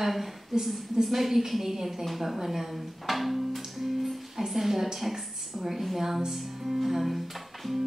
Um, this is this might be a Canadian thing, but when um, I send out texts or emails, um,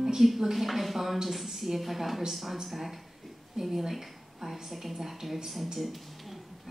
I keep looking at my phone just to see if I got a response back. Maybe like five seconds after I've sent it.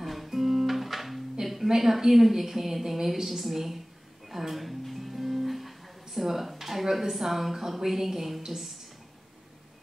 Um, it might not even be a Canadian thing. Maybe it's just me. Um, so I wrote this song called "Waiting Game" just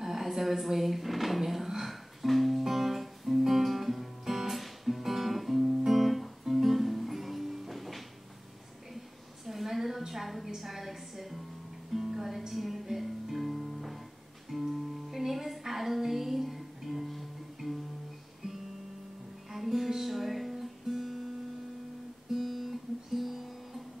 uh, as I was waiting for an email.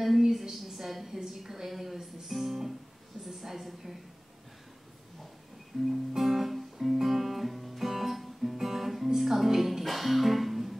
Another musician said his ukulele was this was the size of her. It's called Waiting Game.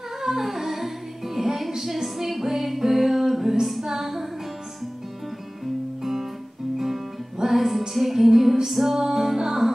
I anxiously wait for your response. Why is it taking you so long?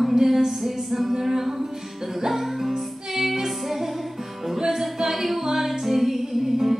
Say something wrong? The last thing you said were words I thought you wanted to hear.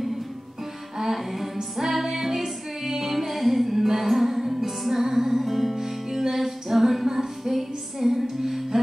I am silently screaming behind the smile you left on my face, and I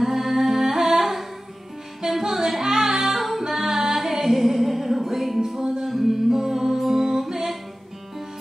am pulling out my hair, waiting for the moment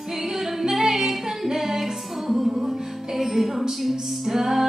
for you to make the next move. Baby, don't you stop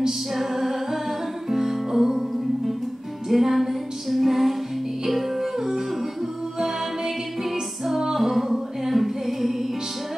thick tension. Oh, did I mention that you are making me so impatient?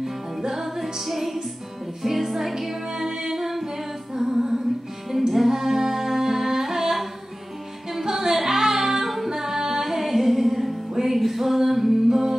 I love the chase, but it feels like you're running a marathon, and I am pulling out my hair, waiting for the moment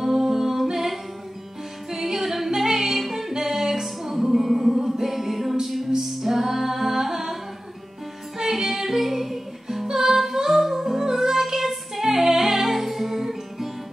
me for a fool. I can't stand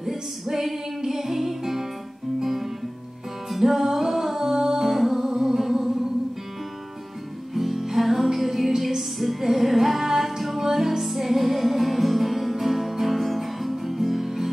this waiting game. No. How could you just sit there after what I've said?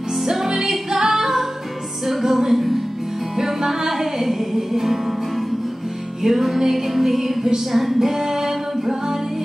So many thoughts are going through my head. You're making me wish I never brought it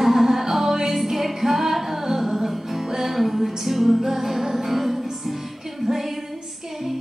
I always get caught up. Well, the two of us can play this game.